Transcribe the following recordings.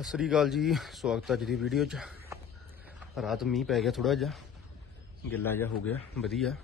ਸਤਿ ਸ੍ਰੀ ਅਕਾਲ ਜੀ, ਸਵਾਗਤ ਹੈ ਅੱਜ ਦੀ ਵੀਡੀਓ 'ਚ। ਰਾਤ ਮੀਂਹ ਪੈ ਗਿਆ ਥੋੜਾ ਜਿਹਾ, ਗਿੱਲਾ ਜਿਹਾ ਹੋ ਗਿਆ, ਵਧੀਆ।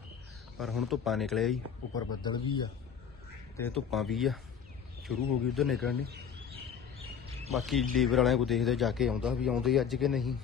ਪਰ ਹੁਣ ਧੁੱਪਾਂ ਨਿਕਲਿਆ ਜੀ, ਉੱਪਰ ਬੱਦਲ ਵੀ ਆ ਤੇ ਧੁੱਪਾਂ ਵੀ ਆ। ਸ਼ੁਰੂ ਹੋ ਗਈ ਉਧਰ ਨਿਕਲਣੀ ਬਾਕੀ ਲੀਵਰ ਵਾਲਿਆਂ ਕੋ ਦੇਖਦੇ ਜਾ ਕੇ ਆਉਂਦਾ ਵੀ ਆਉਂਦੇ ਅੱਜ ਕਿ ਨਹੀਂ।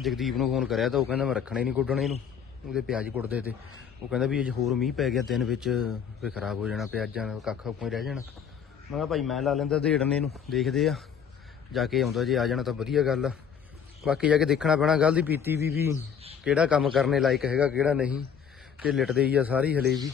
ਜਗਦੀਪ ਨੂੰ ਫੋਨ ਕਰਿਆ ਤਾਂ ਉਹ ਕਹਿੰਦਾ ਮੈਂ ਰੱਖਣਾ ਹੀ ਨਹੀਂ ਕੁੱਟਣੇ ਨੂੰ ਉਹਦੇ ਪਿਆਜ਼ ਕੁੱਟਦੇ ਤੇ। ਉਹ ਕਹਿੰਦਾ ਵੀ ਜੇ ਹੋਰ ਮੀਂਹ ਪੈ ਗਿਆ ਦਿਨ ਵਿੱਚ ਫੇ ਖਰਾਬ ਹੋ ਜਾਣਾ, ਪਿਆਜ਼ਾਂ ਦਾ ਕੱਖ ਉੱਪਰ ਹੀ ਰਹਿ ਜਾਣਾ। ਮੈਂ ਕਿਹਾ ਭਾਈ ਮੈਂ ਲਾ ਲੈਂਦਾ ਢੇੜਨੇ ਨੂੰ ਦੇਖਦੇ ਆ। ਜਾ ਕੇ ਆਉਂਦਾ ਜੇ ਆ ਜਾਣਾ ਤਾਂ ਵਧੀਆ ਗੱਲ ਆ। ਬਾਕੀ ਜਾ ਕੇ ਦੇਖਣਾ ਪੈਣਾ, ਗੱਲ ਦੀ ਪੀਤੀ ਵੀ ਵੀ ਕਿਹੜਾ ਕੰਮ ਕਰਨੇ ਲਾਇਕ ਹੈਗਾ, ਕਿਹੜਾ ਨਹੀਂ। ਕਿ ਲਿਟਦੇ ਹੀ ਆ ਸਾਰੀ ਹਲੇ ਵੀ।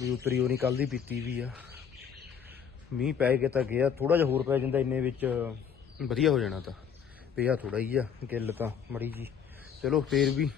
ਵੀ ਉਤਰੀ ਉਹ ਨਹੀਂ ਕੱਲ ਦੀ ਪੀਤੀ ਵੀ ਆ। ਮੀਂਹ ਪੈ ਕੇ ਤਾਂ ਗਿਆ ਥੋੜਾ ਜਿਹਾ ਹੋਰ ਪੈ ਜਾਂਦਾ, ਇੰਨੇ ਵਿੱਚ ਵਧੀਆ ਹੋ ਜਾਣਾ ਤਾਂ। ਪਿਆ ਥੋੜਾ ਹੀ ਆ ਗਿੱਲ ਤਾਂ ਮੜੀ ਜੀ। ਚਲੋ ਫੇਰ ਵੀ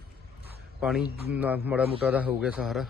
ਪਾਣੀ ਨਾ ਮੜਾ ਮੋਟਾ ਦਾ ਹੋ ਗਿਆ ਸਹਾਰਾ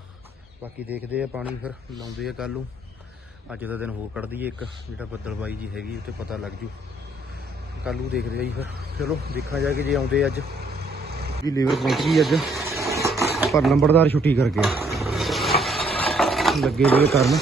ਬਾਕੀ ਦੇਖਦੇ ਆ ਪਾਣੀ ਫਿਰ, ਲਾਉਂਦੇ ਆ ਕੱਲ ਨੂੰ। ਅੱਜ ਦਾ ਦਿਨ ਹੋਰ ਕੱਢ ਦਈਏ ਇੱਕ, ਜਿਹੜਾ ਬੱਦਲਬਾਈ ਜੀ ਹੈਗੀ ਉੱਤੇ ਪਤਾ ਲੱਗ ਜੂ। ਕੱਲ ਨੂੰ ਦੇਖਦੇ ਆ ਜੀ ਫਿਰ। ਚਲੋ, ਦੇਖਾਂ ਜਾ ਕੇ ਜੇ ਆਉਂਦੇ ਅੱਜ। ਵੀ ਲੇਬਰ ਪਹੁੰਚ ਗਈ ਅੱਜ। ਪਰ ਨੰਬਰਦਾਰ ਛੁੱਟੀ ਕਰਕੇ ਲੱਗੇ ਜਿਹੜੇ ਕਰਨ।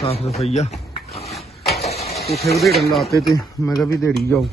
ਸਾਫ਼ ਸਫ਼ਾਈ ਆ। ਉੱਥੇ ਵਧੇੜਨ ਲਾਤੇ ਤੇ ਮੈਂ ਕਿਹਾ ਵੀ ਢੇੜੀ ਜਾਓ।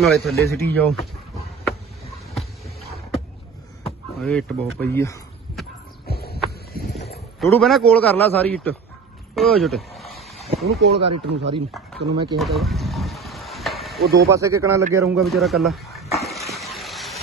ਨਾਲੇ ਥੱਲੇ ਸਿੱਟੀ ਜਾਓ। ਓਏ ਇੱਟ ਬਹੁਤ ਪਈ ਆ। ਟੋੜੂ ਪਹਿਲਾਂ ਕੋਲ ਕਰ ਲੈ ਸਾਰੀ ਇੱਟ। ਓ ਜੁੱਟ ਉਹਨੂੰ ਕੋਲ ਕਰ ਇੱਟ ਨੂੰ ਸਾਰੀ ਨੂੰ। ਤੈਨੂੰ ਮੈਂ ਕਿਹਾ ਤਾ ਉਹ ਦੋ ਪਾਸੇ ਕਿਕਣਾ ਲੱਗਿਆ ਰਹੂੰਗਾ ਵਿਚਾਰਾ ਕੱਲਾ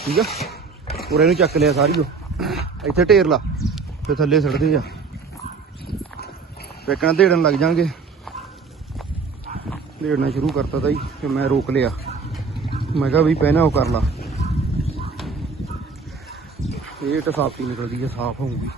ਠੀਕ ਆ? ਉਰੇ ਨੂੰ ਚੱਕ ਲਿਆ ਸਾਰੀ ਉਹ। ਇੱਥੇ ਢੇਰ ਲਾ ਤੇ ਥੱਲੇ ਸੜਦੇ ਆ। ਵੇਕਣਾ ਢੇੜਨ ਲੱਗ ਜਾਣਗੇ ਢੇੜਨਾ ਸ਼ੁਰੂ ਕਰਤਾ ਤਾਂ ਜੀ ਤੇ ਮੈਂ ਰੋਕ ਲਿਆ। ਮੈਂ ਕਿਹਾ ਵੀ ਪਹਿਲਾਂ ਉਹ ਕਰ ਲਾ। ਇਹ ਤਾਂ ਸਾਫ਼ ਹੀ ਨਿਕਲਦੀ ਹੈ ਸਾਫ਼ ਹੋਊਗੀ।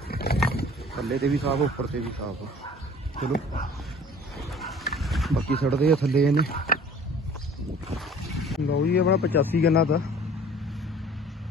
ਥੱਲੇ ਤੇ ਵੀ ਸਾਫ਼, ਉੱਪਰ ਤੇ ਵੀ ਸਾਫ਼। ਚਲੋ। ਬਾਕੀ ਸੜਦੇ ਆ ਥੱਲੇ ਇਹਨੇ। ਲਓ ਜੀ, ਆਪਣਾ 85 ਗੰਨਾ ਤਾਂ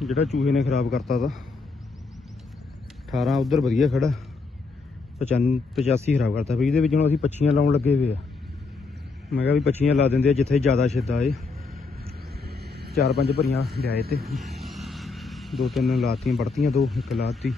ਜਿਹੜਾ ਚੂਹੇ ਨੇ ਖਰਾਬ ਕਰਤਾ ਤਾ 18 ਉਧਰ ਵਧੀਆ ਖੜਾ। 95 85 ਖਰਾਬ ਕਰਤਾ। ਵੀ ਇਹਦੇ ਵਿੱਚ ਹੁਣ ਅਸੀਂ ਪੱਛੀਆਂ ਲਾਉਣ ਲੱਗੇ ਹੋਏ ਆ। ਮੈਂ ਕਿਹਾ ਵੀ ਪੱਛੀਆਂ ਲਾ ਦਿੰਦੇ ਆ ਜਿੱਥੇ ਜ਼ਿਆਦਾ ਛਿੱਦਾ ਏ। ਚਾਰ ਪੰਜ ਭਰੀਆਂ ਲਿਆਏ ਤੇ। ਦੋ ਤਿੰਨ ਲਾਤੀਆਂ ਵੜਤੀਆਂ ਦੋ ਇੱਕ ਲਾਤੀ।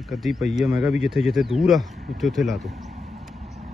ਇੱਕ ਅੱਧੀ ਪਈ ਆ। ਮੈਂ ਕਿਹਾ ਵੀ ਜਿੱਥੇ ਜਿੱਥੇ ਦੂਰ ਆ ਉੱਥੇ ਉੱਥੇ ਲਾ ਦੋ।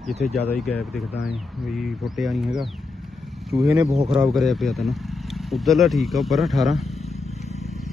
ਜਿੱਥੇ ਜ਼ਿਆਦਾ ਹੀ ਗੈਪ ਦਿਖਦਾ ਏ ਵੀ ਫੁੱਟਿਆ ਨਹੀਂ ਹੈਗਾ। ਚੂਹੇ ਨੇ ਬਹੁਤ ਖਰਾਬ ਕਰਿਆ ਪਿਆ ਤੈਨੂੰ। ਉਧਰਲਾ ਠੀਕ ਆ ਉੱਪਰ 18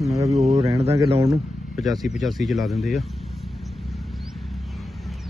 ਮੈਂ ਕਿਹਾ ਵੀ ਉਹ ਰਹਿਣ ਦਾਂਗੇ ਲਾਉਣ ਨੂੰ। 85 85 ਚ ਲਾ ਦਿੰਦੇ ਆ।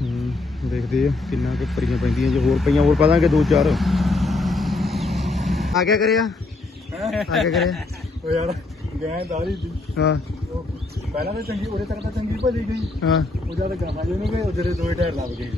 ਹੂੰ ਦੇਖਦੇ ਆ ਕਿੰਨਾ ਕੁ ਭਰੀਆਂ ਪੈਂਦੀਆਂ। ਜੇ ਹੋਰ ਪਈਆਂ ਹੋਰ ਪਾ ਦਾਂਗੇ ਦੋ ਚਾਰ। ਆ ਗਿਆ ਕਰਿਆ? ਆ ਗਿਆ ਕਰਿਆ? ਉਹ ਯਾਰ। ਗਏ ਦਾੜੀ ਦੀ। ਹਾਂ। ਉਹ ਪਹਿਲਾਂ ਤਾਂ ਚੰਗੀ ਉਰੇ ਤੱਕ ਤਾਂ ਚੰਗੀ ਭਜੀ ਗਈ। ਹਾਂ। ਉਹ ਜਦ ਗਾਹਾਂ ਜਿਹਨੂੰ ਗਏ ਉਧਰੇ ਦੋਏ ਟਾਇਰ ਲੱਗ ਗਏ।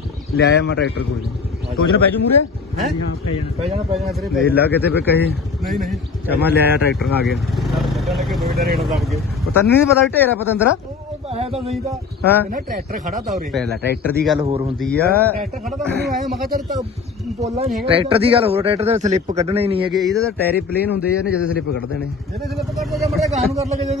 ਲਿਆਇਆ ਮੈਂ ਟਰੈਕਟਰ ਨਹੀਂ ਤੋਜਨ ਪੈ ਜੂ ਮੂਰੇ ਹੈ? ਹਾਂ ਪੈ ਜਾਣਾ। ਪੈ ਜਾਣਾ ਪੈ ਜਾਣਾ ਤੇਰੇ ਲੈ ਲਾ ਕਿਤੇ ਫੇ ਕਹੇ। ਨਹੀਂ ਨਹੀਂ। ਚਮਾ ਲਿਆਇਆ ਟਰੈਕਟਰ ਆ ਗਿਆ। ਚੱਲਣ ਲੱਗੇ ਦੋਏ ਟਾਇਰ ਲੱਗ ਗਏ। ਪਤਾ ਨਹੀਂ ਪਤਾ ਵੀ ਢੇਰਾ ਪਤੰਦਰਾ? ਉਹ ਹੈ ਤਾਂ ਨਹੀਂ ਤਾਂ। ਹਾਂ। ਇਹਨਾਂ ਟਰੈਕਟਰ ਖੜਾ ਤਾ ਉਰੇ। ਪਹਿਲਾਂ ਟਰੈਕਟਰ ਦੀ ਗੱਲ ਹੋਰ ਹੁੰਦੀ ਆ। ਟਰੈਕਟਰ ਖੜਾ ਤਾਂ ਮੈਨੂੰ ਆਇਆ ਮੈਂ ਕਿਹਾ ਚੱਲ ਤਾਂ ਨਹੀਂ ਹੈਗਾ ਟਰੈਕਟਰ ਦੀ ਗੱਲ ਹੋਰ ਟਰੈਕਟਰ ਦਾ ਸਲਿੱਪ ਕੱਢਣੇ ਹੀ ਨਹੀਂ ਹੈਗੇ ਇਹਦੇ ਤਾਂ ਟਾਇਰ ਪਲੇਨ ਹੁੰਦੇ ਆ ਨੇ ਜਦੋਂ ਸਲਿੱਪ ਕੱਢ ਦੇਣੇ। ਜਿਹਦੇ ਜਿਹਦੇ ਪਕੜ ਕੇ ਮੜੇ ਗਾਹਾਂ ਨੂੰ ਕਰ ਲਗੇ ਜਦ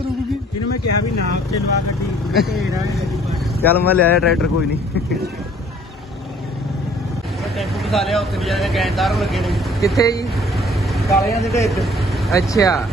ਰੁਕੂਗੀ ਜਿਹਨੂੰ ਮੈਂ ਕਿਹਾ ਵੀ ਨਾਪ ਤੇ ਲਵਾ ਗੱਡੀ ਢੇਰਾ ਗੱਡੀ ਚੱਲ ਮੈਂ ਲਿਆਇਆ ਟਰੈਕਟਰ ਕੋਈ ਨਹੀਂ। ਟੈਂਪੂ ਦਿਖਾ ਲਿਆ ਉੱਤੇ ਵੀ ਜਿਹੜੇ ਗੈਂਦਾਰ ਲੱਗੇ ਨੇ। ਕਿੱਥੇ ਜੀ? ਕਾਲਿਆਂ ਦੇ ਢੇਰ ਤੇ। ਅੱਛਾ।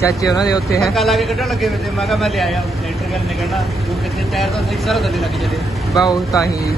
ਚਾਚੇ ਉਹਨਾਂ ਦੇ ਉੱਥੇ ਹੈ। ਧੱਕਾ ਲਾ ਕੇ ਕੱਢਣ ਲੱਗੇ ਵੇ ਤੇ ਮੈਂ ਕਿਹਾ ਮੈਂ ਲਿਆਇਆ ਲੈਂਟਰ ਗੱਲ ਨਿਕਲਣਾ ਉਹ ਕਿੱਥੇ ਟਾਇਰ ਤਾਂ ਸਹੀ ਸਾਰਾ ਥੱਲੇ ਲੱਗ ਜਦੇ। ਬਾਉ ਤਾਂ ਹੀ।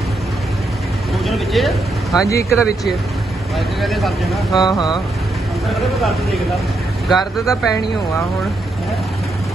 ਉਹਜਨ ਵਿੱਚੇ ਹਾਂਜੀ ਇੱਕ ਵਿੱਚ ਤੇ ਸਭ ਜਣਾ। ਹਾਂ ਹਾਂ। ਅੰਦਰ ਕਰਦੇ ਦੇਖਦਾ। ਗਰਦ ਤਾਂ ਪੈਣੀ ਹੋਆ ਹੁਣ।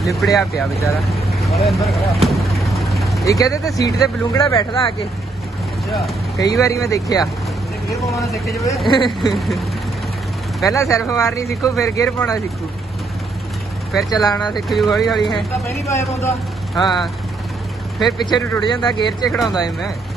ਲਿਪੜਿਆ ਪਿਆ ਵਿਚਾਰਾ। ਮਾਰੇ ਅੰਦਰ ਖੜਾ। ਇਹ ਕਹਿੰਦੇ ਤੇ ਸੀਟ ਤੇ ਬਲੂੰਗੜਾ ਬੈਠਦਾ ਆ ਕੇ। ਅੱਛਾ। ਕਈ ਵਾਰੀ ਮੈਂ ਦੇਖਿਆ। ਤੇ ਫਿਰ ਪਾਉਣਾ ਸਿੱਖ ਜਵੇ। ਪਹਿਲਾਂ ਸਿਰਫ ਮਾਰਨੀ ਸਿੱਖੂ ਫਿਰ ਗੇਅਰ ਪਾਉਣਾ ਸਿੱਖੂ। ਫਿਰ ਚਲਾਉਣਾ ਸਿੱਖ ਜੂ ਹੌਲੀ ਹੌਲੀ ਹੈ। ਤਾਂ ਪਹਿਲੀ ਪਾਇਆ ਪਾਉਂਦਾ। ਹਾਂ। ਫਿਰ ਪਿੱਛੇ ਨੂੰ ਟੁੱਟ ਜਾਂਦਾ ਗੇਅਰ 'ਚ ਖੜਾਉਂਦਾ ਮੈਂ।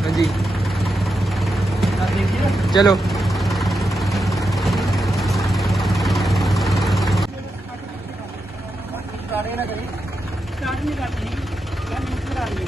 ਹਾਂਜੀ। ਚਲੋ। ਸਟਾਰਟ ਨਾ ਕਰੀ ਸਟਾਰਟ ਨਹੀਂ ਕਰਨੀ ਮੈਂ ਨਹੀਂ ਕਰਾਂਗੀ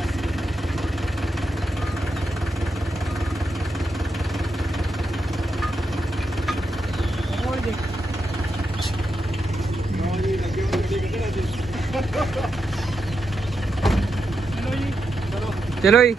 ਹੋਰ ਦੇਖ ਨੌਲੀ ਲੱਗੇ ਹੋਏ ਗੱਡੀ ਕੱਢਣਾ ਜੀ ਚਲੋ ਜੀ ਚਲੋ ਚਲੋ ਜੀ।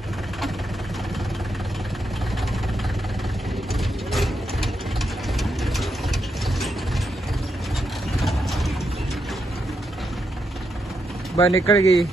ਬਸ ਨਿਕਲ ਗਈ।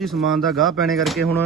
ਜੀ, ਸਮਾਨ ਦਾ ਗਾਹ ਪੈਣੇ ਕਰਕੇ ਹੁਣ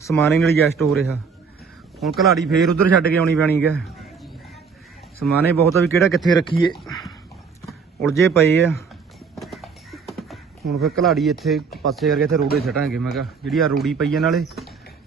ਸਮਾਨ ਹੀ ਨਾਲ ਐਡਜਸਟ ਹੋ ਰਿਹਾ। ਹੁਣ ਘਲਾੜੀ ਫੇਰ ਉਧਰ ਛੱਡ ਕੇ ਆਉਣੀ ਪੈਣੀ ਗਾ ਸਮਾਨੇ ਬਹੁਤ ਆ ਵੀ ਕਿਹੜਾ ਕਿੱਥੇ ਰੱਖੀਏ। ਉਲਝੇ ਪਏ ਆ। ਹੁਣ ਫਿਰ ਘਲਾੜੀ ਇੱਥੇ ਪਾਸੇ ਕਰਕੇ ਇੱਥੇ ਰੋੜੇ ਛੱਡਾਂਗੇ ਮੈਂ ਕਿਹਾ, ਜਿਹੜੀ ਆ ਰੋੜੀ ਪਈ ਆ ਨਾਲੇ,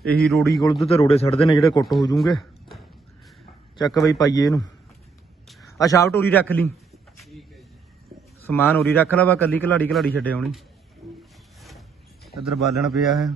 ਇਹੀ ਰੋੜੀ ਕੋਲ ਉੱਧਰ ਤੇ ਰੋੜੇ ਛੱਡਦੇ ਨੇ ਜਿਹੜੇ ਕੁੱਟ ਹੋ ਜੂਗੇ। ਚੱਕ ਬਈ ਪਾਈਏ ਇਹਨੂੰ। ਆ ਛਾਪ ਟੋਰੀ ਰੱਖ ਲਈ। ਸਮਾਨ ਉਰੀ ਰੱਖ ਲਾ ਵਾ, ਕੱਲੀ ਘਲਾੜੀ ਘਲਾੜੀ ਛੱਡੇ ਆਉਣੀ। ਇੱਧਰ ਬਾਲਣ ਪਿਆ ਹੈ।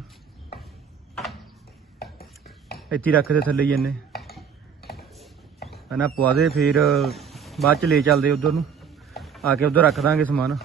ਇੱਥੇ ਹੀ ਰੱਖ ਦੇ ਥੱਲੇ ਹੀ ਇਹਨੇ। ਇਹਨਾਂ ਪਵਾ ਦੇ, ਫਿਰ ਬਾਅਦ ਚ ਲੈ ਚੱਲਦੇ ਉਧਰ ਨੂੰ। ਆ ਕੇ ਉਧਰ ਰੱਖ ਦਾਂਗੇ ਸਮਾਨ।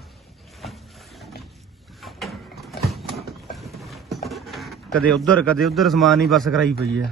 ਕਦੇ ਉਧਰ ਕਦੇ ਉਧਰ ਸਮਾਨ ਹੀ ਬਸ ਕਰਾਈ ਪਈ ਆ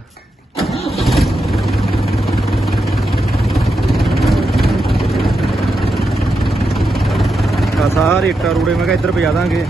ਆ ਸਾਰੇ ਇੱਟਾਂ ਰੂੜੇ, ਮੈਂ ਕਿਹਾ ਇੱਧਰ ਪਜਾ ਦਾਂਗੇ,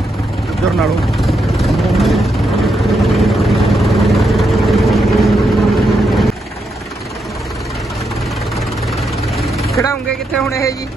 ਉਧਰ ਨਾਲੋਂ। ਖੜਾਉਂਗੇ ਕਿੱਥੇ ਹੁਣ ਇਹ ਜੀ?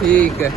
ਠੀਕ ਹੈ।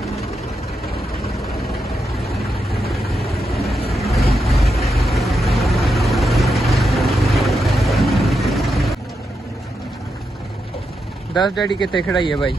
ਦੱਸ ਡੈਡੀ ਕਿੱਥੇ ਖੜਾਈ ਹੈ ਬਾਈ?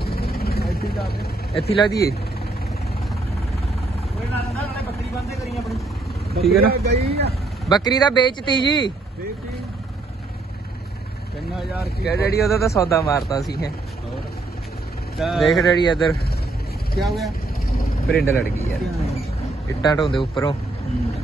ਇੱਥੇ ਲਾ ਦਈਏ। ਠੀਕ ਹੈ ਨਾ? ਗਈ ਆ। ਬੱਕਰੀ ਦਾ ਵੇਚਤੀ ਜੀ। ਦੇਤੀ 3000 ਕੀ ਕਿਆ ਡੈਡੀ ਉਹਦਾ ਤਾਂ ਸੌਦਾ ਮਾਰਤਾ ਸੀ ਹੈ। ਦੇਖ ਡੈਡੀ ਇੱਧਰ। ਕੀ ਹੋ ਗਿਆ ਪ੍ਰਿੰਡ ਲੜ ਗਈ ਯਾਰ। ਇੱਟਾਂ ਢੋਂਦੇ ਉੱਪਰੋਂ।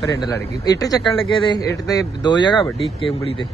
ਪ੍ਰਿੰਡ ਲੜ ਗਈ। ਇੱਟ ਚੱਕਣ ਲੱਗੇ ਤੇ ਇੱਟ ਤੇ ਦੋ ਜਗ੍ਹਾ ਵੱਡੀ ਇੱਕੇ ਉਂਗਲੀ ਤੇ।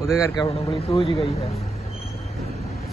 ਉਹਦੇ ਕਰਕੇ ਹੁਣ ਉਂਗਲੀ ਸੂਜ ਗਈ ਹੈ।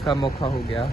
ਕੰਮ ਔਖਾ ਹੋ ਗਿਆ।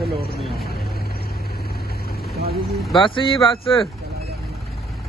ਆ। ਬਸ ਜੀ ਬਸ।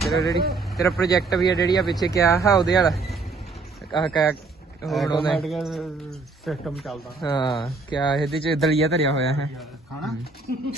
ਤੇਰਾ ਡੈਡੀ ਤੇਰਾ ਪ੍ਰੋਜੈਕਟ ਵੀ ਹੈ ਡੈਡੀ ਆ ਪਿੱਛੇ ਕਿਆ ਹੈ ਉਹਦੇ ਵਾਲਾ। ਕਹ ਕਹ ਹੁਣ ਉਹਦਾ ਸਿਸਟਮ ਚੱਲਦਾ। ਹਾਂ ਕਿਆ ਇਹਦੇ ਚ ਦਲੀਆ ਧਰਿਆ ਹੋਇਆ ਹੈ। ਖਾਣਾ?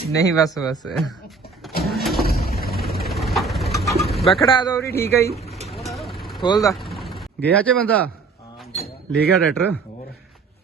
ਨਹੀਂ ਬਸ ਬਸ। ਬਖੜਾ ਦੋ ਵੀ ਠੀਕ ਹੈ ਜੀ। ਖੋਲਦਾ। ਗਿਆ ਚ ਬੰਦਾ? ਹਾਂ ਗਿਆ। ਲੈ ਗਿਆ ਟਰੈਕਟਰ। ਹੋਰ?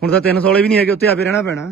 ਹੁਣ ਤਾਂ 300 ਵਾਲੇ ਵੀ ਨਹੀਂ ਹੈਗੇ ਉੱਤੇ ਆਪੇ ਰਹਿਣਾ ਪੈਣਾ।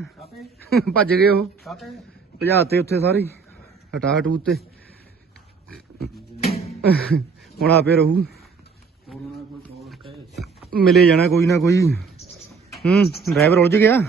ਭੱਜ ਗਏ ਉਹ। ਭਜਾਤੇ ਉੱਥੇ ਸਾਰੇ। ਹਟਾ ਹਟੂ ਉੱਤੇ ਹੁਣ ਆਪੇ ਰਹੂ। ਮਿਲੇ ਜਾਣਾ ਕੋਈ ਨਾ ਕੋਈ। ਹੂੰ ਡਰਾਈਵਰ ਉਲਝ ਗਿਆ।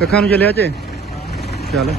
ਕੱਖਾਂ ਨੂੰ ਚੱਲਿਆ ਚ। ਚੱਲ।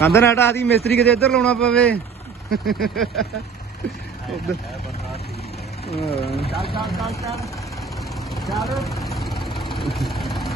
ਕੰਧ ਨਾ ਹਟਾ ਦੀ ਮਿਸਤਰੀ ਕਿਤੇ ਇੱਧਰ ਲਾਉਣਾ ਪਵੇ। ਚੱਲ ਚੱਲ ਚੱਲ ਚੱਲ। ਚੱਲ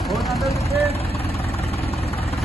ਹੋਰ ਨੰਦਰ ਕਿੱਥੇ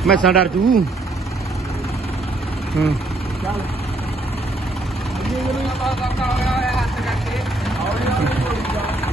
ਮੈਸਾਂ ਡਰ ਜੂ। ਚੱਲ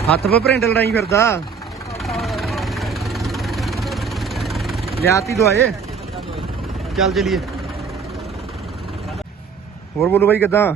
ਹੱਥ 'ਤੇ ਪ੍ਰਿੰਟ ਲੜਾਈ ਫਿਰਦਾ। ਲਿਆਤੀ ਦਵਾਏ ਚੱਲ ਚਲੀਏ। ਹੋਰ ਬੋਲੋ ਬਾਈ ਕਿਦਾਂ?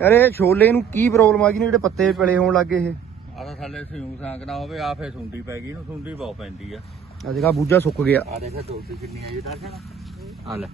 ਯਾਰ ਇਹ ਛੋਲੇ ਨੂੰ ਕੀ ਪ੍ਰੋਬਲਮ ਆ ਗਈ ਨੇ ਜਿਹੜੇ ਪੱਤੇ ਪਲੇ ਹੋਣ ਲੱਗੇ ਇਹ? ਆ ਤਾਂ ਥੱਲੇ ਸਿਉਂ ਸਾਂਕ ਨਾ ਹੋਵੇ ਆ ਫੇ ਸੁੰਡੀ ਪੈ ਗਈ ਇਹਨੂੰ ਸੁੰਡੀ ਬਹੁਤ ਪੈਂਦੀ ਆ। ਆ ਜਗਾ ਬੂਝਾ ਸੁੱਕ ਗਿਆ। ਆ ਦੇਖ ਦੋਸਤੀ ਕਿੰਨੀ ਆਈ ਦਰਸ਼ਨ ਆ ਲੈ।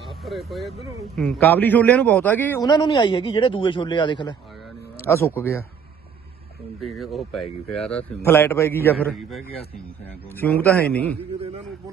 ਆ ਭਰੇ ਪਏ ਇਧਰ। ਨੂੰ ਕਾਬਲੀ ਛੋਲਿਆਂ ਨੂੰ ਬਹੁਤ ਆ ਗਈ ਉਹਨਾਂ ਨੂੰ ਨਹੀਂ ਆਈ ਹੈਗੀ ਜਿਹੜੇ ਦੂਏ ਛੋਲੇ ਆ ਦੇਖ ਲੈ। ਆ ਸੁੱਕ ਗਿਆ। ਉਹ ਪੈ ਗਈ ਸਿਉਂ ਪੈ ਜਾਂ ਫਿਰ? ਪੈ ਗਿਆ ਸਿਉਂ ਸਾਂਕ ਉਹ ਸਿਉਂਕ ਤਾਂ ਹੈ ਨਹੀਂ।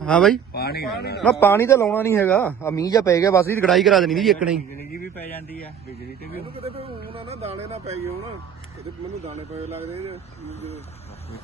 ਹਾਂ ਬਾਈ। ਪਾਣੀ ਨਾ ਪਾਣੀ ਤਾਂ ਲਾਉਣਾ ਨਹੀਂ ਹੈਗਾ। ਆ ਮੀਂਹ ਜਾਂ ਪੈ ਗਿਆ ਬਸ ਇਹਦੀ ਗੜਾਈ ਕਰਾ ਦੇਣੀ ਦੀ ਇੱਕ ਨਹੀਂ। ਬਿਜਲੀ ਜੀ ਵੀ ਪੈ ਜਾਂਦੀ ਆ ਬਿਜਲੀ ਤੇ ਵੀ ਕਿਤੇ ਤੇ ਹੁਣ ਨਾ ਦਾਣੇ ਨਾ ਪੈ ਗਏ ਹੁਣ। ਕਿਤੇ ਮੈਨੂੰ ਦਾਣੇ ਪਏ ਲੱਗਦੇ ਜੇ।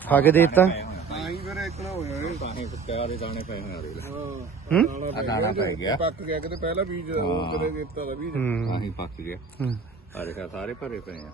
ਖਾ ਕੇ ਦੇ ਦਿੱਤਾ ਤਾਂ ਹੀ ਫਿਰ ਇਤਨਾ ਹੋਇਆ ਇਹ। ਪਾਣੀ ਸੁੱਕਿਆ ਦੇ ਦਾਣੇ ਪਏ ਹੋਏ ਆ ਦੇਖ ਲੈ। ਹੂੰ ਦਾਣਾ ਆ ਦਾਣਾ ਪੈ ਗਿਆ। ਪੱਕ ਗਿਆ ਕਿਤੇ ਪਹਿਲਾ ਬੀਜ ਉਹ ਕਿਤੇ ਦਿੱਤਾ ਦਾ ਬੀਜ। ਹੂੰ। ਆਹੀ ਪੱਕ ਗਿਆ। ਹੂੰ। ਆ ਦੇਖਾ ਸਾਰੇ ਭਰੇ ਪਏ ਆ।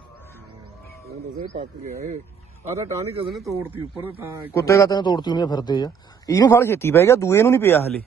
ਉਹ ਦੱਸੇ ਪੱਕ ਗਿਆ ਇਹ। ਆ ਤਾਂ ਟਾਣੀ ਕਦੇ ਨੇ ਤੋੜਤੀ ਉੱਪਰ ਤੇ ਤਾਂ ਇੱਕ- ਕੁੱਤੇ ਕਾਤੇ ਨੇ ਤੋੜਤੀ ਉਹਨੇ ਫਿਰਦੇ ਆ। ਇਹਨੂੰ ਫਲ ਛੇਤੀ ਪੈ ਗਿਆ ਦੂਏ ਨੂੰ ਨਹੀਂ ਪਿਆ ਹਲੇ।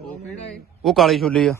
ਉਹ ਕਿਹੜਾ ਹੈ ਉਹ ਕਾਲੇ ਛੋਲੇ ਆ।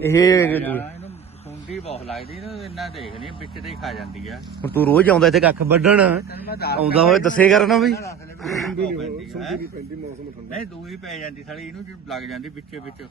ਇਹ ਇਹਨੂੰ ਸੁੰਡੀ ਬਹੁਤ ਲੱਗਦੀ ਨਾ ਇੰਨਾ ਦੇਖ ਲਈ ਵਿੱਚ ਤੇ ਹੀ ਖਾ ਜਾਂਦੀ ਆ। ਹੁਣ ਤੂੰ ਰੋਜ਼ ਆਉਂਦਾ ਇੱਥੇ ਕੱਖ ਵੱਢਣ ਤੈਨੂੰ ਮੈਂ ਦੱਸ ਆਉਂਦਾ ਹੋਏ ਦੱਸੇ ਕਰ ਨਾ ਬਈ ਸੁੰਡੀ ਨਹੀਂ ਪੈਂਦੀ ਮੌਸਮ ਠੰਡਾ। ਨਹੀਂ ਦੂਈ ਪੈ ਜਾਂਦੀ ਸਾਲੀ ਇਹਨੂੰ ਲੱਗ ਜਾਂਦੀ ਵਿੱਚੇ ਵਿੱਚ।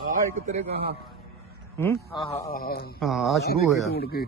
ਆ ਇੱਕ ਤੇਰੇ ਗਾਹਾਂ। ਹੂੰ? ਆਹਾ ਆਹਾ। ਹਾਂ ਆ ਸ਼ੁਰੂ ਹੋਇਆ। ਤੋੜ ਕੇ।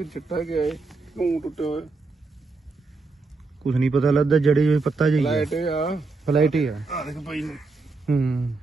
ਕਿ ਚਿੱਟਾ ਗਿਆ ਇਹ ਕਿਉਂ ਟੁੱਟਿਆ ਹੋਇਆ। ਕੁਝ ਨਹੀਂ ਪਤਾ ਲੱਗਦਾ ਜੜੇ ਹੋਏ ਪੱਤਾ ਜਿਹੀ ਆ। ਲਾਈਟ ਆ। ਫਲਾਈਟ ਹੀ ਆ। ਆ ਦੇਖ ਪਈ ਨੂੰ। ਹੂੰ।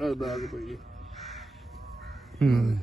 ਆ ਦਾਗ ਪਈ ਹੈ। ਹੂੰ।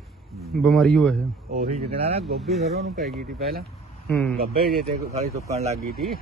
ਬਿਮਾਰੀ ਹੋਇਆ ਹੈ ਉਹੀ ਜਿਹੜਾ ਨਾ ਗੋਭੀ ਸਰੋਂ ਨੂੰ ਪੈ ਗਈ ਸੀ ਪਹਿਲਾਂ। ਹੂੰ। ਗੱਬੇ ਜੇ ਤੇ ਖਾਲੀ ਸੁੱਕਣ ਲੱਗ ਗਈ ਸੀ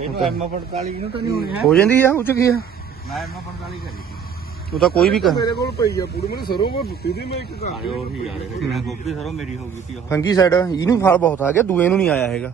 ਇਹਨੂੰ ਐਮ 45 ਇਹਨੂੰ ਤਾਂ ਨਹੀਂ ਹੋਣੀ ਹੈ। ਹੋ ਜਾਂਦੀ ਆ ਉਹ ਚ ਕੀ ਆ? ਮੈਂ ਐਮ 45 ਕਰੀ ਸੀ। ਉਹ ਤਾਂ ਕੋਈ ਵੀ ਕਰ ਮੇਰੇ ਕੋਲ ਪਈ ਆ ਪੂਰੀ ਮੈਨੂੰ ਸਰੋਂ ਕੋ ਦਿੱਤੀ ਦੀ ਮੈਂ ਇੱਕ ਘਰ ਉਹੀ ਯਾਰ ਜਿਹੜਾ ਗੋਭੀ ਸਰੋਂ ਮੇਰੀ ਹੋ ਗਈ ਸੀ ਉਹ। ਫੰਗੀ ਸਾਈਡ ਇਹਨੂੰ ਫਲ ਬਹੁਤ ਆ ਗਿਆ ਦੂਏ ਨੂੰ ਨਹੀਂ ਆਇਆ ਹੈਗਾ।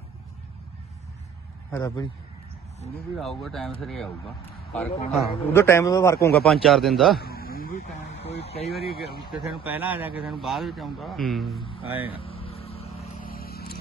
ਰੱਬ ਜੀ। ਉਹਨੂੰ ਵੀ ਆਊਗਾ ਟਾਈਮ ਸਿਰ ਹੀ ਆਊਗਾ। ਫ਼ਰਕ ਹੋਣਾ ਉਹਦਾ ਟਾਈਮ ਦਾ ਫ਼ਰਕ ਹੋਊਗਾ 5-4 ਦਿਨ ਦਾ। ਵੀ ਟਾਈਮ ਕੋਈ ਕਈ ਵਾਰੀ ਕਿਸੇ ਨੂੰ ਪਹਿਲਾਂ ਆ ਜਾ ਕਿਸੇ ਨੂੰ ਬਾਅਦ ਵਿੱਚ ਆਉਂਦਾ। ਹੂੰ। ਆਏ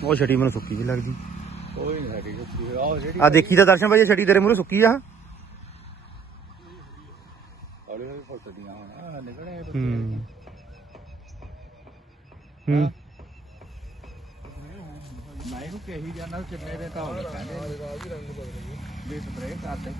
ਉਹ ਛੜੀ ਮੈਨੂੰ ਸੁੱਕੀ ਜੀ ਲੱਗਦੀ। ਕੋਈ ਨਹੀਂ ਸਾਡੀ ਸੁੱਕੀ ਆਹ ਜਿਹੜੀ ਆ ਦੇਖੀ ਤਾਂ ਦਰਸ਼ਨ ਭਾਈ ਇਹ ਛੜੀ ਤੇਰੇ ਮੂਹਰੇ ਸੁੱਕੀ ਆ। ਹੌਲੀ ਹੌਲੀ ਫੁੱਟਦੀਆਂ ਹੁਣ ਆਹ ਨਿਕਲੇ ਹੂੰ। ਹੂੰ। ਮੈਂ ਇਹਨੂੰ ਕਹੀ ਜਾਂਦਾ ਵੀ ਕਿੰਨੇ ਦੇ ਤਾਂ ਹੋਣੇ ਕਹਿੰਦੇ ਵੀ ਸਪਰੇਅ ਕਰਦੇ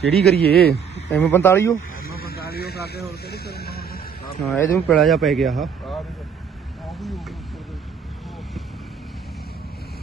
ਕਿਹੜੀ ਕਰੀਏ? ਐਵੇਂ 45 ਉਹ ਐਮ 45 ਉਹ ਕਰਦੇ ਹੋਰ ਕਿਹੜੀ ਕਰੂੰਗਾ ਹਾਂ ਇਹਦੇ ਨੂੰ ਪਿਲਾ ਜਾ ਪੈ ਗਿਆ ਆ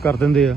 ਕਰ ਦਿੰਦੇ ਆ।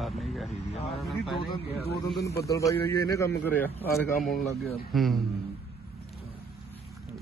ਕਰਨੀ ਚਾਹੀਦੀ ਆ ਜਿਹੜੀ ਦੋ ਦਿਨ ਦੋ ਦਿਨ ਦਿਨ ਬੱਦਲਬਾਈ ਰਹੀ ਹੈ ਇਹਨੇ ਕੰਮ ਕਰਿਆ। ਆਹ ਕੰਮ ਹੋਣ ਲੱਗ ਗਿਆ। ਹੂੰ।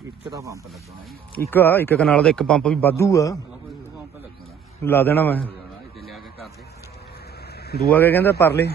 ਇੱਕ ਦਾ ਪੰਪ ਲੱਗਣਾ ਇੱਕ ਆ ਇੱਕ ਕਨਾਲ ਦਾ ਇੱਕ ਪੰਪ ਵੀ ਵਾਧੂ ਆ। ਕੋਈ ਪੰਪ ਲੱਗਣਾ ਲਾ ਦੇਣਾ ਮੈਂ। ਹੋ ਜਾਣਾ ਇੱਥੇ ਲਿਆ ਕੇ ਕਰਦੇ ਦੂਆ ਕਿਆ ਕਹਿੰਦਾ ਪਰਲੇ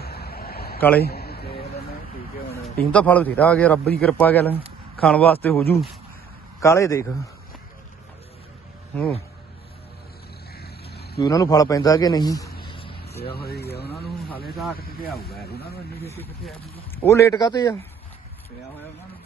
ਕਾਲੇ। ਇਹਨੂੰ ਤਾਂ ਫਲ ਬਥੇਰਾ ਆ ਗਿਆ ਰੱਬ ਦੀ ਕਿਰਪਾ ਗੱਲ। ਖਾਣ ਵਾਸਤੇ ਹੋ ਜੂ। ਕਾਲੇ ਦੇਖ। ਹੋ। ਵੀ ਉਹਨਾਂ ਨੂੰ ਫਲ ਪੈਂਦਾ ਕਿ ਨਹੀਂ? ਇਹ ਹੋਈ ਉਹਨਾਂ ਨੂੰ ਹਾਲੇ ਤਾਂ ਅਟਕ ਕੇ ਆਊਗਾ ਯਾਰ, ਉਹਨਾਂ ਨੂੰ ਇੰਨੀ ਛੇਤੀ ਕਿੱਥੇ ਆ ਜੂਗਾ ਉਹ ਲੇਟ ਕਾਤੇ ਆ? ਪਿਆ ਹੋਇਆ ਉਹਨਾਂ ਨੂੰ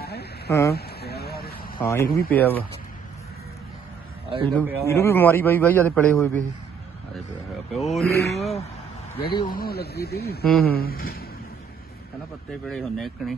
ਆਹੇ। ਹਾਂ। ਪਿਆ ਹੋਇਆ ਹਾਂ ਇਹਨੂੰ ਵੀ ਪਿਆ ਵਾ। ਇਹਨੂੰ ਇਹਨੂੰ ਵੀ ਬਿਮਾਰੀ ਪਈ ਬਾਈ ਜਦ ਪਿਲੇ ਹੋਏ ਵੇ ਇਹ। ਅਰੇ ਪਿਆ ਹੋਇਆ ਪਿਆ। ਉਹਨੂੰ ਜਿਹੜੀ ਉਹਨੂੰ ਲੱਗੀ ਸੀ। ਹੂੰ ਹੂੰ। ਕਹਿੰਦਾ ਪੱਤੇ ਪੜੇ ਹੁੰਨੇ ਇੱਕਣੇ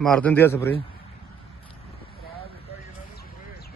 ਮਾਰ ਦਿੰਦੇ ਆ ਸਪਰੇ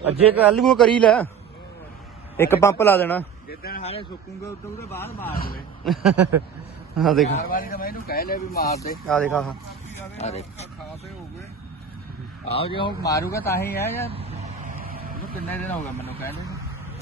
ਅੱਜੇ ਕੱਲ ਨੂੰ ਕਰੀ ਲੈ। ਇੱਕ ਪੰਪ ਲਾ ਦੇਣਾ। ਜਿੱਦਣ ਹਾਲੇ ਸੁੱਕੂਗੇ ਉਦੋਂ ਉਹਦੇ ਬਾਅਦ ਮਾਰ ਦੇਵੇ। ਆ ਦੇਖ। ਚਾਰ ਵਾਰੀ ਤਾਂ ਮੈਂ ਇਹਨੂੰ ਕਹਿ ਲਿਆ ਵੀ ਮਾਰ ਦੇ। ਆ ਦੇਖ ਆਹ। ਆ ਦੇਖ। ਖਾਸੇ ਹੋ ਗਏ ਆਓ ਜੇ ਹੁਣ ਮਾਰੂਗਾ ਤਾਂ ਹੀ ਹੈ ਯਾਰ। ਉਹਨੂੰ ਕਿੰਨੇ ਦਿਨ ਹੋ ਗਏ ਮੈਨੂੰ ਕਹਿੰਦੇ ਨੂੰ।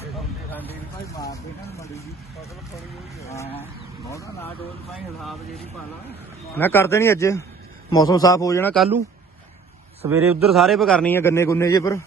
ਇਹ ਹੁੰਦੀ ਸਾਡੀ ਵੀ ਭਾਈ ਮਾਰ ਦੇ ਨਾ ਮੜੀ ਜੀ ਫਸਲ ਫੜੀ ਹੋਈ ਹੈ ਹਾਂ ਬਹੁਤਾ ਨਾ ਡੋਲ ਭਾਈ ਹਿਸਾਬ ਜਿਹੜੀ ਪਾ ਲਾ। ਨਾ ਕਰ ਦੇਣੀ ਅੱਜ। ਮੌਸਮ ਸਾਫ਼ ਹੋ ਜਾਣਾ ਕੱਲੂ ਸਵੇਰੇ ਉਧਰ ਸਾਰੇ ਪੇ ਕਰਨੀ ਆ ਗੰਨੇ ਗੁੰਨੇ ਜੇ ਪਰ।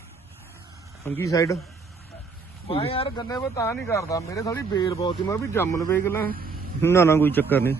ਫੰਗੀ ਸਾਈਡ ਮੈਂ ਯਾਰ ਗੰਨੇ ਮੈਂ ਤਾਂ ਨਹੀਂ ਕਰਦਾ ਮੇਰੇ ਥੋੜੀ ਬੇਲ ਬਹੁਤ ਹੀ ਮੈਂ ਵੀ ਜੰਮ ਲਵੇ ਗਲਾਂ। ਨਾ ਨਾ ਕੋਈ ਚੱਕਰ ਨਹੀਂ।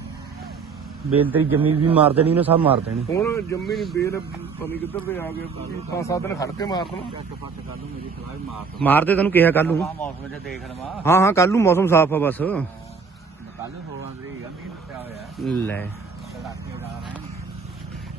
ਬੇਲ ਤੇਰੀ ਜਮੀ ਵੀ ਮਾਰ ਦੇਣੀ ਉਹਨੇ ਸਭ ਮਾਰ ਦੇਣੀ। ਹੁਣ ਜੰਮੀ ਨਹੀਂ ਬੇਲ ਪਨੀ ਕਿੱਧਰ ਦੇ ਆ ਗਏ ਪੰਜ ਸੱਤ ਦਿਨ ਖੜ ਕੇ ਮਾਰ ਦੇਣਾ ਚੱਟ ਪੱਟ ਕਰ ਲੂ ਮੇਰੀ ਸਲਾਹ ਵੀ ਮਾਰ ਦੋ ਮਾਰ ਦੇ ਤੈਨੂੰ ਕਿਹਾ ਕੱਲੂ ਆ ਮੌਸਮ ਜੇ ਦੇਖ ਲਵਾਂ। ਹਾਂ ਹਾਂ ਕੱਲੂ ਮੌਸਮ ਸਾਫ਼ ਆ ਬਸ। ਕੱਲ ਨੂੰ ਹੋਵਾਂ ਤਰੀਕ ਆ ਮੀਂਹ ਪਿਆ ਹੋਇਆ। ਲੈ।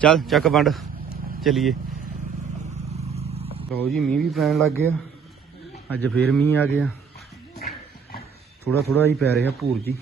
ਚੱਲ ਚੱਕ ਵੰਡ। ਚਲੀਏ। ਲਓ ਜੀ ਮੀਂਹ ਵੀ ਪੈਣ ਲੱਗ ਗਿਆ। ਅੱਜ ਫੇਰ ਮੀਂਹ ਆ ਗਿਆ। ਥੋੜਾ ਥੋੜਾ ਹੀ ਪੈ ਰਿਹਾ ਭੂਰ ਜੀ।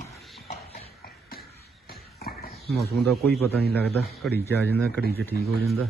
ਮੌਸਮ ਦਾ ਕੋਈ ਪਤਾ ਨਹੀਂ ਲੱਗਦਾ। ਘੜੀ ਚ ਆ ਜਾਂਦਾ, ਘੜੀ ਚ ਠੀਕ ਹੋ ਜਾਂਦਾ।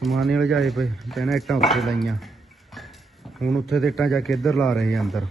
ਸਮਾਨੇ ਜਾਏ ਪਏ ਪਹਿਲਾਂ ਇੱਟਾਂ ਉੱਥੇ ਲਾਈਆਂ। ਹੁਣ ਉੱਥੇ ਤੇ ਇੱਟਾਂ ਜਾ ਕੇ ਇੱਧਰ ਲਾ ਰਹੇ ਆ ਅੰਦਰ।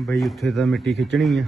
ਬਈ ਉੱਥੇ ਤਾਂ ਮਿੱਟੀ ਖਿੱਚਣੀ ਆ।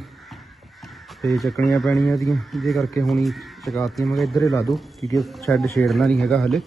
ਤੇ ਚੱਕਣੀਆਂ ਪੈਣੀਆਂ ਦੀਆਂ ਜਿਹਦੇ ਕਰਕੇ ਹੁਣੀ ਚਕਾਤੀਆਂ, ਮੈਂ ਕਿਹਾ ਇੱਧਰ ਹੀ ਲਾ ਦੋ, ਕਿਉਂਕਿ ਸ਼ੈੱਡ ਛੇੜਨਾ ਨਹੀਂ ਹੈਗਾ ਹਲੇ।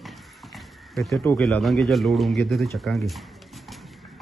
ਇੱਥੇ ਢੋਕੇ ਲਾ ਦਾਂਗੇ ਜਾਂ ਲੋੜ ਹੋਊਗੀ, ਇੱਧਰ ਤੇ ਚੱਕਾਂਗੇ।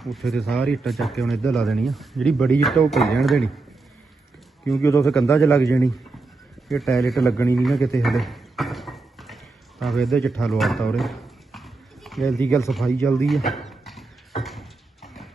ਉੱਥੇ ਤੇ ਸਾਰੀ ਇੱਟਾਂ ਚੱਕ ਕੇ ਹੁਣ ਇੱਧਰ ਲਾ ਦੇਣੀ ਆ। ਜਿਹੜੀ ਬੜੀ ਇੱਟ ਉਹ ਪਈ ਜਾਣ ਦੇਣੀ। ਕਿਉਂਕਿ ਉਦੋਂ ਉੱਥੇ ਕੰਧਾਂ 'ਚ ਲੱਗ ਜਾਣੀ। ਇਹ ਟਾਇਲਟ ਲੱਗਣੀ ਨਹੀਂ ਨਾ ਕਿਤੇ ਹਲੇ। ਤਾਂ ਫਿਰ ਇੱਧਰ ਚਿੱਠਾ ਲਵਾਤਾ ਉਰੇ ਜਲਦੀ ਗੱਲ ਸਫ਼ਾਈ ਚੱਲਦੀ ਆ।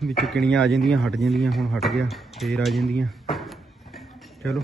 ਵਿੱਚ ਕਿਣੀਆਂ ਆ ਜਾਂਦੀਆਂ, ਹਟ ਜਾਂਦੀਆਂ, ਹੁਣ ਹਟ ਗਿਆ, ਫੇਰ ਆ ਜਾਂਦੀਆਂ। ਚਲੋ,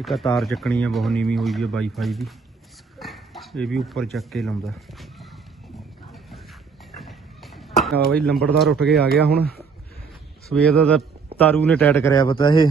ਇੱਕ ਆਹ ਤਾਰ ਚੱਕਣੀ ਆ, ਬਹੁਤ ਨੀਵੀਂ ਹੋਈ ਵੀ ਆ ਵਾਈਫਾਈ ਦੀ। ਇਹ ਵੀ ਉੱਪਰ ਚੱਕ ਕੇ ਲਾਉਂਦਾ। ਆ ਬਈ ਲੰਬੜਦਾਰ ਉੱਠ ਕੇ ਆ ਗਿਆ ਹੁਣ। ਸਵੇਰ ਦਾ ਤਾਰੂ ਨੇ ਟਾਈਟ ਕਰਿਆ ਪਤਾ ਇਹ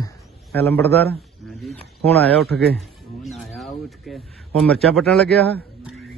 ਐ ਲੰਬੜਦਾਰ। ਹਾਂਜੀ। ਹੁਣ ਆਇਆ ਉੱਠ ਕੇ। ਹੁਣ ਆਇਆ ਉੱਠ ਕੇ। ਹੁਣ ਮਿਰਚਾਂ ਪੱਟਣ ਲੱਗਿਆ ਆ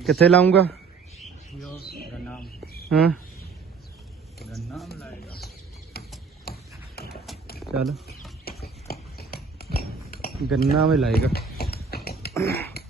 ਕਿੱਥੇ ਲਾਉਂਗਾ ਜੋ ਗੰਨਾ। ਹਾਂ? ਗੰਨਾ ਮਲਾਏਗਾ ਚੱਲ। ਗੰਨਾ ਵਿੱਚ ਲਾਏਗਾ।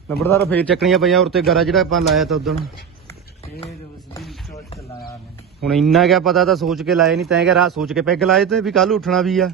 ਲੰਬੜਦਾਰ ਫੇਰ ਚੱਕਣੀਆਂ ਪਈਆਂ ਉਰ ਤੇ ਗਰਾ ਜਿਹੜਾ ਆਪਾਂ ਲਾਇਆ ਤਾਂ ਉਦੋਂ ਫਿਰ ਉਸ ਦਿਨ ਚੋਟ ਲਾਇਆ ਮੈਂ ਹੁਣ ਇੰਨਾ ਕਿਆ ਪਤਾ ਤਾਂ ਸੋਚ ਕੇ ਲਾਏ ਨਹੀਂ ਤੈਂ ਕਿਹਾ ਰਾਤ ਸੋਚ ਕੇ ਪੈਗ ਲਾਏ ਤੇ ਵੀ ਕੱਲ ਉੱਠਣਾ ਵੀ ਆ।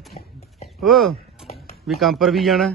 ਓ ਵੀ ਕੰਪਰ ਵੀ ਜਾਣਾ।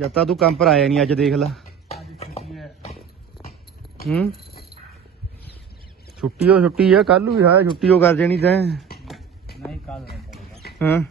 ਜਦ ਤੱਕ ਤੂੰ ਕੰਪਰ ਆਇਆ ਨਹੀਂ ਅੱਜ ਦੇਖ ਲੈ। ਹੂੰ? ਛੁੱਟੀ ਹੋ ਛੁੱਟੀ ਆ ਕੱਲ ਵੀ ਹਾਂ ਛੁੱਟੀ ਹੋ ਕਰ ਜਣੀ ਤੈਂ। ਨਹੀਂ ਕੱਲ ਹਾਂ?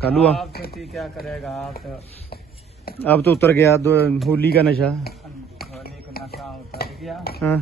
ਕੱਲ ਨੂੰ ਆਪ ਛੁੱਟੀ ਕੀ ਕਰੇਗਾ ਆਪ ਆਪ ਤਾਂ ਉਤਰ ਗਿਆ ਹੋਲੀ ਦਾ ਨਸ਼ਾ। ਹੋਲੀ ਦਾ ਨਸ਼ਾ ਉਤਰ ਗਿਆ। ਹਾਂ।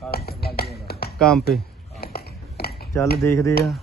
ਕੱਲ ਲੱਗ ਕੰਮ ਪੇ ਚੱਲ ਦੇਖਦੇ ਆ।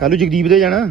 ਕੱਲੂ ਜਗਦੀਪ ਦੇ ਜਾਣਾ।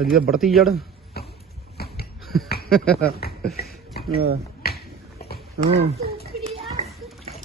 ਅਜੀ ਤਾਂ ਬੜਤੀ ਜੜ।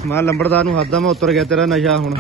ਮਾ ਲੰਬੜਦਾਰ ਨੂੰ ਹੱਦਾਂ ਮੈਂ ਉਤਰ ਗਿਆ ਤੇਰਾ ਨਸ਼ਾ ਹੁਣ।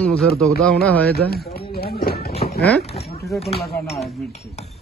ਨੂੰ ਸਿਰ ਦੁਖਦਾ ਹੋਣਾ ਹਾਏ ਤਾਂ ਹੈ?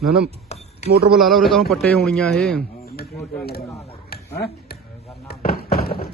ਨਾ ਮੋਟਰ ਬੁਲਾ ਲਾ ਉਰੇ ਤਾਂ ਪੱਟੇ ਹੋਣੀਆਂ ਇਹ।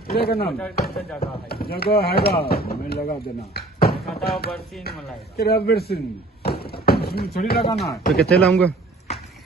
किसे का नाम जगह हैगा मैं लगा देना किरा बिरसिन इसमें थोड़ी लगाना है ਤੇ ਕਿੱਥੇ ਲਾਉਂਗਾ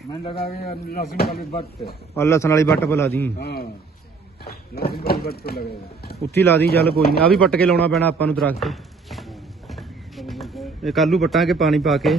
मैं लगा के लहसुन वाली बट पे ਆ ਲਸਣ ਵਾਲੀ ਬੱਟ ਬੁਲਾ ਦੀ हाँ लहसुन वाली बट पे लगेगा ਉੱਥੇ ਹੀ ਲਾ ਦੀ ਚੱਲ ਕੋਈ ਨਹੀਂ ਆ ਵੀ ਪੱਟ ਕੇ ਲਾਉਣਾ ਪੈਣਾ ਆਪਾਂ ਨੂੰ ਦਰਖਤ ਇਹ ਕੱਲੂ ਪੱਟਾਂਗੇ ਪਾਣੀ ਪਾ ਕੇ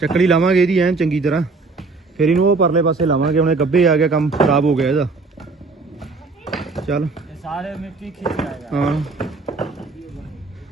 ਚੱਕਲੀ ਲਾਵਾਂਗੇ ਇਹਦੀ ਐਨ ਚੰਗੀ ਤਰ੍ਹਾਂ ਫਿਰ ਇਹਨੂੰ ਉਹ ਪਰਲੇ ਪਾਸੇ ਲਾਵਾਂਗੇ ਹੁਣ ਇਹ ਗੱਬੇ ਆ ਗਿਆ ਕੰਮ ਖਰਾਬ ਹੋ ਗਿਆ ਇਹਦਾ। ਚੱਲ। ਸਾਰੇ ਮਿੱਟੀ ਖਿੱਚ ਆਏਗਾ ਹਾਂ।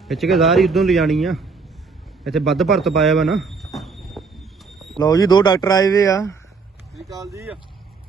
ਖਿੱਚ ਕੇ ਸਾਰੀ ਉਦੋਂ ਲਿਜਾਣੀ ਇੱਥੇ ਵੱਧ ਭਰਤ ਪਾਇਆ ਵਾ ਨਾ। ਲਓ ਜੀ ਦੋ ਡਾਕਟਰ ਆਏ ਵੇ ਆ। ਸ੍ਰੀਕਾਲ ਜੀ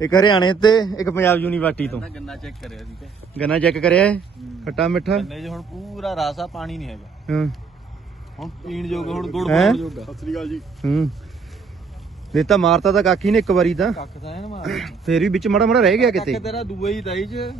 ਇੱਕ ਹਰਿਆਣੇ ਤੇ ਇੱਕ ਪੰਜਾਬ ਯੂਨੀਵਰਸਿਟੀ ਤੋਂ। ਗੰਨਾ ਚੈੱਕ ਕਰਿਆ ਸੀ ਗੰਨਾ ਚੈੱਕ ਕਰਿਆ ਖੱਟਾ ਮਿੱਠਾ? ਗੰਨੇ 'ਚ ਹੁਣ ਪੂਰਾ ਰਸਾ ਪਾਣੀ ਨਹੀਂ ਹੈਗਾ। ਹਾਂ। ਹੁਣ ਪੀਣ ਯੋਗ ਹੁਣ ਗੁੜ ਪਾਉਣ ਯੋਗ ਸਤਿ ਸ੍ਰੀ ਅਕਾਲ ਜੀ। ਹੂੰ। ਦੇਤਾ ਮਾਰਤਾ ਤਾਂ ਕਾਕੀ ਨੇ ਇੱਕ ਵਾਰੀ ਤਾਂ। ਤਾਂ ਨਾ ਮਾਰ ਫੇਰ ਵੀ ਵਿੱਚ ਮਾੜਾ ਮਾੜਾ ਰਹਿ ਗਿਆ ਕਿਤੇ। ਕੱਖ ਤੇਰਾ ਦੂਆ ਹੀ 'ਚ।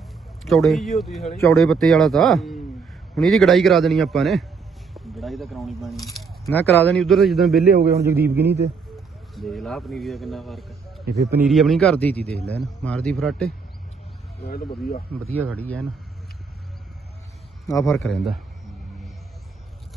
ਚੌੜੇ। ਕੀ ਹੋਤੀ ਹਲੇ ਚੌੜੇ ਪੱਤੇ ਵਾਲਾ ਤਾਂ। ਹੁਣ ਇਹਦੀ ਗੜਾਈ ਕਰਾ ਦੇਣੀ ਆਪਾਂ ਨੇ। ਗੜਾਈ ਤਾਂ ਕਰਾਉਣੀ ਪੈਣੀ। ਨਾ ਕਰਾ ਦੇਣੀ ਉਧਰ ਜਦੋਂ ਵਿਹਲੇ ਹੋ ਗਏ ਹੁਣ ਜਗਦੀਪ ਗਿਨੀ ਤੇ। ਦੇਖ ਲਾ ਪਨੀਰੀ ਦਾ ਕਿੰਨਾ ਫ਼ਰਕ। ਇਹ ਫੇਰ ਪਨੀਰੀ ਆਪਣੀ ਘਰ ਦੀ ਤੀ ਦੇਖ ਲੈ ਨਾ ਮਾਰਦੀ ਫਰਾਟੇ। ਇਹ ਤਾਂ ਵਧੀਆ। ਵਧੀਆ ਖੜੀ ਐ ਨਾ ਆ ਫ਼ਰਕ ਰਹਿੰਦਾ।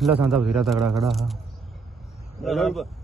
ਲਸਾਂ ਦਾ ਬਥੇਰਾ ਤਗੜਾ ਖੜਾ ਆ।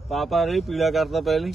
ਪਾਪਾ ਰੇ ਪੀਲਾ ਕਰਦਾ ਪਹਿਲਾਂ। ਹੀ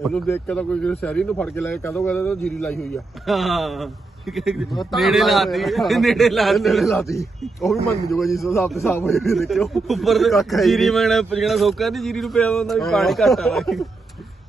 ਇਹਨੂੰ ਦੇਖ ਕੇ ਤਾਂ ਕੋਈ ਕਿਸੇ ਸ਼ਹਿਰੀ ਨੂੰ ਫੜ ਕੇ ਲੈ ਕੇ ਕਦੋਂ ਕਹਿੰਦਾ ਤਾਂ ਜੀਰੀ ਲਾਈ ਹੋਈ ਆ। ਹਾਂ। ਨੇੜੇ ਲਾਤੀ ਨੇੜੇ ਲਾਤੀ। ਨੇੜੇ ਲਾਤੀ। ਉਹ ਵੀ ਮੰਨ ਜੂਗਾ ਜੀ ਹਿਸਾਬ ਤੇ ਸਾਫ਼ ਹੋਏ ਵੀ ਦੇਖਿਓ। ਉੱਪਰ ਜੀਰੀ ਮੰਗਣਾ ਜਿਹੜਾ ਸੋਕਾ ਨਹੀਂ ਜੀਰੀ ਨੂੰ ਪਿਆ ਹੁੰਦਾ ਵੀ ਪਾਣੀ ਘੱਟ ਆਲਾ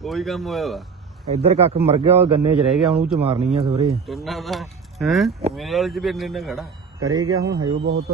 ਉਹੀ ਕੰਮ ਹੋਇਆ ਵਾ। ਇੱਧਰ ਕੱਖ ਮਰ ਗਿਆ ਉਹ ਗੰਨੇ 'ਚ ਰਹਿ ਗਿਆ ਹੁਣ ਉਹ ਚ ਮਾਰਨੀ ਆ ਸਵੇਰੇ ਤੁੰਨਾ ਦਾ ਹੈ? ਮੇਰੇ ਵਾਲੇ ਚ ਵੀ ਇੰਨੇ ਇੰਨੇ ਖੜਾ। ਕਰੇ ਗਿਆ ਹੁਣ ਹੈ ਉਹ ਬਹੁਤ।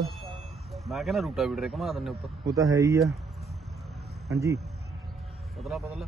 ਮੈਂ ਕਹਿੰਦਾ ਰੂਟਾ ਵੀਡਰੇ ਘਮਾ ਦਿੰਨੇ ਉੱਪਰ। ਉਹ ਤਾਂ ਹੈ ਹੀ ਆ। ਹਾਂਜੀ। ਪਤਲਾ ਪਤਲਾ।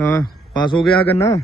ਹਾਂ ਪਾਸ ਹੋ ਗਿਆ ਗੰਨਾ?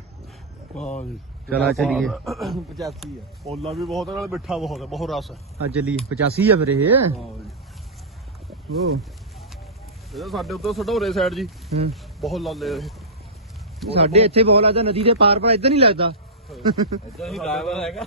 ਚਲਾ ਚਲੀਏ। 85 ਆ। ਪੋਲਾ ਵੀ ਬਹੁਤ ਨਾਲ ਮਿੱਠਾ ਬਹੁਤ ਹੈ ਬਹੁਤ ਰਸ ਆ ਚਲੀਏ। 85 ਆ ਫਿਰ ਇਹ? ਉਹ ਇਹਦਾ ਸਾਡੇ ਉੱਤੇ ਸਢੌਰੇ ਸਾਈਡ ਜੀ। ਹੂੰ। ਬਹੁਤ ਇਹ। ਸਾਡੇ ਇੱਥੇ ਬਹੁਤ ਲੱਗਦਾ ਨਦੀ ਦੇ ਪਾਰ ਪਰ ਇੱਧਰ ਨਹੀਂ ਲੱਗਦਾ। ਇੱਧਰ ਹੀ ਡਰਾਈਵਰ ਹੈਗਾ।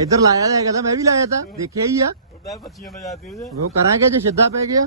ਇੱਧਰ ਲਾਇਆ ਤਾਂ ਹੈਗਾ ਤਾਂ ਮੈਂ ਵੀ ਲਾਇਆ ਤਾਂ ਦੇਖਿਆ ਹੀ ਆ। ਉਹਦਾ 25 ਵਜਾਤੀ ਉਹਦੇ। ਉਹ ਕਰਾਂਗੇ ਜੇ ਸਿੱਧਾ ਪੈ ਗਿਆ।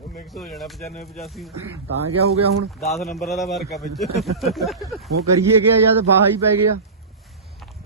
ਉਹ ਮਿਕਸ ਹੋ ਜਾਣਾ 95 85 ਤਾਂ ਕਿਆ ਹੋ ਗਿਆ ਹੁਣ? 10 ਨੰਬਰ ਵਾਲਾ ਫ਼ਰਕ ਆ ਵਿੱਚ। ਉਹ ਕਰੀਏ ਗਿਆ ਜਦ ਬਾਹਾ ਹੀ ਪੈ ਗਿਆ।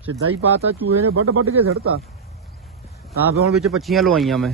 ਸਿੱਧਾ ਹੀ ਪਾਤਾ ਚੂਹੇ ਨੇ ਵੱਡ ਵੱਡ ਕੇ ਛੱਡਤਾ ਤਾਂ ਫੇ ਹੁਣ ਵਿੱਚ ਪੱਛੀਆਂ ਲਵਾਈਆਂ ਮੈਂ।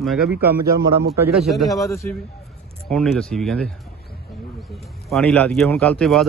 ਮੈਂ ਕਿਹਾ ਵੀ ਕੰਮ ਚੱਲ ਮਾੜਾ ਮੋਟਾ ਜਿਹੜਾ ਸਿੱਧੀ ਸਿੱਧਾ ਹਵਾ ਦੱਸੀ ਵੀ। ਹੁਣ ਨਹੀਂ ਦੱਸੀ ਵੀ ਕਹਿੰਦੇ। ਪਾਣੀ ਲਾ ਦਈਏ ਹੁਣ ਕੱਲ ਤੇ ਬਾਅਦ।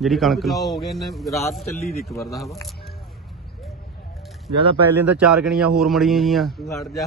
ਜਿਹੜੀ ਕਣਕ ਬਚਾਅ ਹੋ ਗਏ ਨੇ ਰਾਤ ਚੱਲੀ ਦੀ ਇੱਕ ਵਾਰ ਦਾ ਹਵਾ। ਜ਼ਿਆਦਾ ਪੈ ਲੈਂਦਾ ਚਾਰ ਕਣੀਆਂ ਹੋਰ ਮੜੀਆਂ ਜੀਆਂ। ਤੂੰ ਹਟ ਜਾ।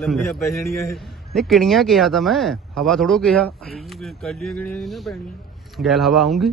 ਲੰਬੀਆਂ ਪੈ ਜਾਣੀਆਂ ਇਹ। ਨਹੀਂ ਕਿਣੀਆਂ ਕਿਹਾ ਤਾਂ ਮੈਂ ਹਵਾ ਥੋੜੋ ਕਿਹਾ। ਕੱਲੀਆਂ ਕਿਹੜੀਆਂ ਨਹੀਂ ਨਾ ਪੈਣੀਆਂ। ਗੈਲ ਹਵਾ ਆਉਂਗੀ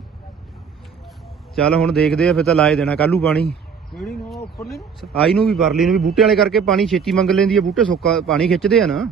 ਚੱਲ ਹੁਣ ਦੇਖਦੇ ਆ ਫਿਰ ਤਾਂ ਲਾਏ ਦੇਣਾ ਕੱਲੂ ਪਾਣੀ। ਕਿਹੜੀ ਨੂੰ ਉੱਪਰਲੀ ਨੂੰ? ਆਈ ਨੂੰ ਵੀ ਪਰਲੀ ਨੂੰ ਵੀ ਬੂਟੇ ਵਾਲੇ ਕਰਕੇ ਪਾਣੀ ਛੇਤੀ ਮੰਗ ਲੈਂਦੀ ਆ ਬੂਟੇ ਸੁੱਕਾ ਪਾਣੀ ਖਿੱਚਦੇ ਆ ਨਾ।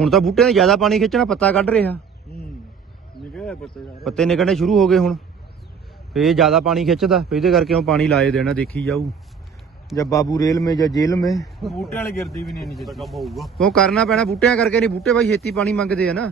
ਹੁਣ ਤਾਂ ਬੂਟਿਆਂ ਨੇ ਜ਼ਿਆਦਾ ਪਾਣੀ ਖਿੱਚਣਾ ਪੱਤਾ ਕੱਢ ਰਿਹਾ। ਹੂੰ ਨਿਕਲਿਆ ਪੱਤੇ ਸਾਰੇ। ਪੱਤੇ ਨਿਕਲਣੇ ਸ਼ੁਰੂ ਹੋ ਗਏ ਹੁਣ। ਇਹ ਜ਼ਿਆਦਾ ਪਾਣੀ ਖਿੱਚਦਾ ਫੇ ਇਹਦੇ ਕਰਕੇ ਉਹ ਪਾਣੀ ਲਾਏ ਦੇਣਾ ਦੇਖੀ ਜਾਊ। ਜਾਂ ਬਾਬੂ ਰੇਲ ਮੇ ਜਾਂ ਜੇਲ੍ਹ ਮੇ। ਬੂਟੇ ਵਾਲੀ ਗਿਰਦੀ ਵੀ ਨਹੀਂ ਨਹੀਂ ਜਿੱਦਾਂ। ਕੰਮ ਹੋਊਗਾ। ਉਹ ਕਰਨਾ ਪੈਣਾ ਬੂਟਿਆਂ ਕਰਕੇ ਨਹੀਂ ਬੂਟੇ ਬਾਈ ਛੇਤੀ ਪਾਣੀ ਮੰਗਦੇ ਆ ਨਾ।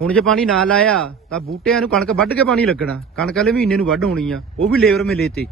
ਹੁਣ ਜੇ ਪਾਣੀ ਨਾ ਲਾਇਆ ਤਾਂ ਬੂਟਿਆਂ ਨੂੰ ਕਣਕ ਵੱਢ ਕੇ ਪਾਣੀ ਲੱਗਣਾ। ਕਣਕ ਵਾਲੇ ਮਹੀਨੇ ਨੂੰ ਵੱਢ ਹੋਣੀ ਆ ਉਹ ਵੀ ਲੇਬਰ ਮਿਲੇ ਤੇ।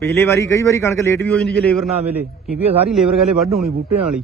ਪਿਛਲੇ ਵਾਰੀ ਕਈ ਵਾਰੀ ਕਣਕ ਲੇਟ ਵੀ ਹੋ ਜਾਂਦੀ ਜੇ ਲੇਬਰ ਨਾ ਮਿਲੇ। ਕਿਉਂਕਿ ਇਹ ਸਾਰੀ ਲੇਬਰ ਵਾਲੇ ਵੱਢ ਹੋਣੀ ਬੂਟਿਆਂ ਵਾਲੀ।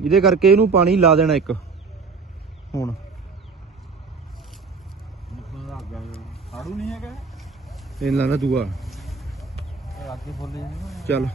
ਜਿਹਦੇ ਕਰਕੇ ਇਹਨੂੰ ਪਾਣੀ ਲਾ ਦੇਣਾ ਇੱਕ। ਹੁਣ ਆੜੂ ਨਹੀਂ ਹੈਗਾ ਇਹਨਾਂ ਦਾ ਦੂਆ। ਚੱਲ।